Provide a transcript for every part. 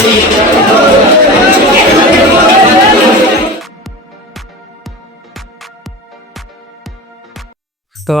তো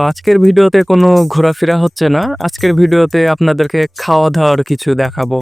আজকের ভিডিওতে কোনো ঘোরাফেরা হচ্ছে না। আজকের ভিডিওতে আপনাদেরকে খাওয়া দাওয়ার কিছু দেখাবো।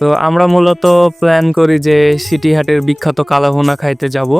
তো আমরা মূলত প্ল্যান করি যে সিটি হাটের বিখ্যাত কালাভুনা খাইতে যাব।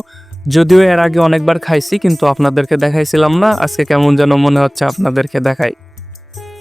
যদিও এর আগে অনেকবার খাইছি, কিন্তু আপনাদেরকে দেখাইছিলাম না। আজকে কেমন যেন মনে হচ্ছে আপনাদেরকে দেখাই।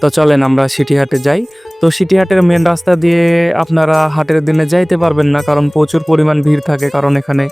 তো চলেন আমরা সিটি হাটে যাই। তো সিটি হাটের মেন রাস্তা দিয়ে আপনারা হাটের দিনে যাইতে পারবেন না, কারণ প্রচুর পরিমাণ ভিড় থাকে কারণ এখানে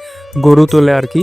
গরু তোলে আর কি।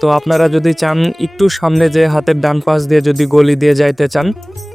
তো আপনারা যদি চান একটু সামনে যে হাতের ডান পাশ দিয়ে যদি গলি দিয়ে যাইতে চান,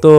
তো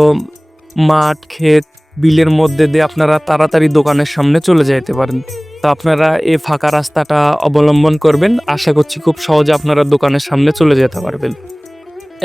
মাঠ, ক্ষেত, বিলের মধ্যে দিয়ে আপনারা তাড়াতাড়ি দোকানের সামনে চলে যাইতে পারেন। তো আপনারা এই ফাঁকা রাস্তাটা অবলম্বন করবেন। আশা করছি খুব সহজে আপনারা দোকানের সামনে চলে যেতে পারবেন।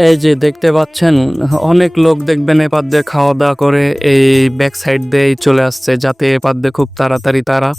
এই যে দেখতে পাচ্ছেন, অনেক লোক দেখবেন এ পাশ দিয়ে খাওয়া দাওয়া করে, এই ব্যাক সাইড দিয়েই চলে আসছে যাতে এ পাশ দিয়ে খুব তাড়াতাড়ি তারা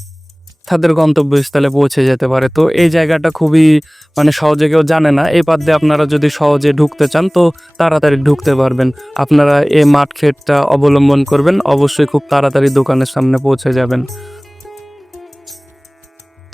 তাদের গন্তব্যস্থলে পৌঁছে যেতে পারে। তো এই জায়গাটা খুবই মানে সহজে কেউ জানে না। এই পাশ দিয়ে আপনারা যদি সহজে ঢুকতে চান, তো তাড়াতাড়ি ঢুকতে পারবেন। আপনারা এই মাঠ ক্ষেতটা অবলম্বন করবেন, অবশ্যই খুব তাড়াতাড়ি দোকানের সামনে পৌঁছে যাবেন।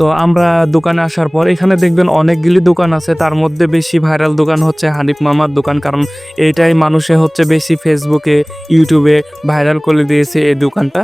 তো আমরা দোকানে আসার পর এখানে দেখবেন অনেকগুলি দোকান আছে। তার মধ্যে বেশি ভাইরাল দোকান হচ্ছে হানিফ মামার দোকান, কারণ এটাই মানুষে হচ্ছে বেশি ফেসবুকে ইউটিউবে ভাইরাল করে দিয়েছে এই দোকানটা।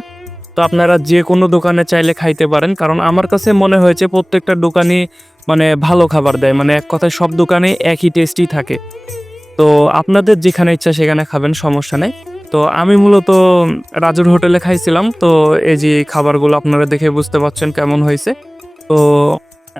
তো আপনারা যে কোনো দোকানে চাইলে খাইতে পারেন, কারণ আমার কাছে মনে হয়েছে প্রত্যেকটা দোকানই মানে ভালো খাবার দেয়। মানে এক কথায় সব দোকানে একই টেস্টই থাকে। তো আপনাদের যেখানে ইচ্ছা সেখানে খাবেন, সমস্যা নেই। তো আমি মূলত রাজুর হোটেলে খাইছিলাম। তো এই যে খাবারগুলো আপনারা দেখে বুঝতে পারছেন কেমন হয়েছে। তো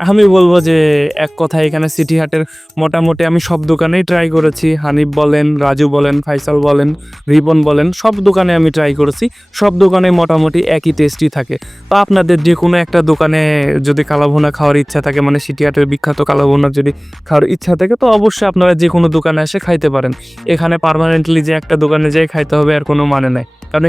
আমি বলব যে এক কথায় এখানে সিটি হাটের মোটামুটি আমি সব দোকানেই ট্রাই করেছি। হানিফ বলেন, রাজু বলেন, ফাইসাল বলেন রিবন বলেন, সব দোকানে আমি ট্রাই করেছি। সব দোকানে মোটামুটি একই টেস্টই থাকে। তো আপনাদের যে কোনো একটা দোকানে যদি কালাভুনা খাওয়ার ইচ্ছা থাকে মানে সিটি হাটের বিখ্যাত কালাভুনা যদি খাওয়ার ইচ্ছা থাকে, তো অবশ্যই আপনারা যে কোনো দোকানে এসে খাইতে পারেন। এখানে পার্মানেন্টলি যে একটা দোকানে যেয়ে খাইতে হবে, আর কোনো মানে নাই। কারণ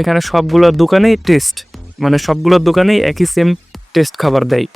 এখানে সবগুলোর দোকানেই টেস্ট মানে সবগুলোর দোকানেই একই সেম টেস্ট খাবার দেয়।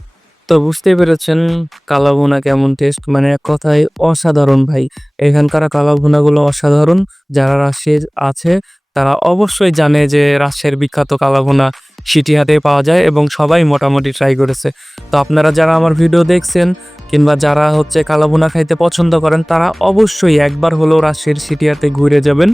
তো বুঝতেই পেরেছেন কালাভুনা কেমন টেস্ট মানে এক কথায় অসাধারণ ভাই। এখানকার কালাভুনাগুলো অসাধারণ। যারা রাজশাহীর আছে, তারা অবশ্যই জানে যে রাজশাহীর বিখ্যাত কালাভুনা সিটি হাতে পাওয়া যায় এবং সবাই মোটামুটি ট্রাই করেছে। তো আপনারা যারা আমার ভিডিও দেখছেন কিংবা যারা হচ্ছে কালাভুনা খাইতে পছন্দ করেন, তারা অবশ্যই একবার হলেও সিটি হাতে ঘুরে যাবেন।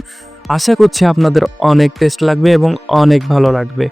আশা করছি আপনাদের অনেক টেস্ট লাগবে এবং অনেক ভালো লাগবে।